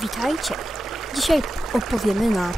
Witajcie! Dzisiaj odpowiemy na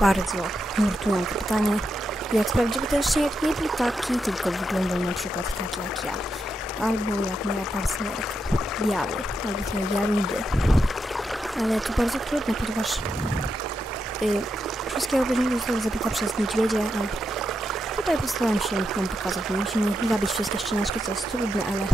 bardzo nurtujące pytanie, jak sprawdzić jak nie był taki, tylko wyglądał na przykład tak jak ja. Albo jak moja partnerka, biały, albo te jarudy. Ale to bardzo trudne, ponieważ y, wszystkie obejrzenia zostały zabite przez niedźwiedzie, a tutaj postaram się wam pokazać. Musimy zabić wszystkie szczeniaczki, co jest trudne, ale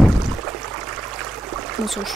no cóż,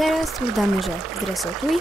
teraz dodamy, że dresotuj.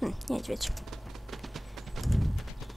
Hm, niedźwiedź.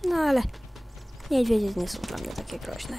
No ale niedźwiedzie nie są dla mnie takie groźne.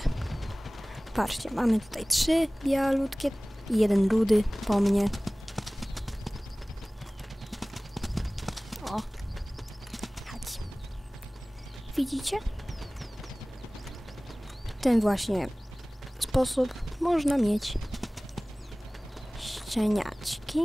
Patrzcie, mamy tutaj trzy bialutkie i jeden rudy po mnie. O. Chodź. Widzicie? Ten właśnie sposób można mieć szczeniaczki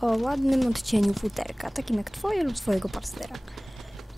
o ładnym odcieniu futerka, takim jak twoje lub twojego partnera.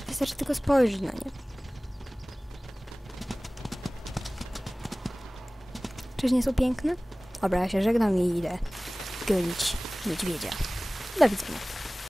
Wystarczy tylko spojrzeć na nie. Czyż nie są piękne? Dobra, ja się żegnam i idę gonić niedźwiedzia. Do widzenia.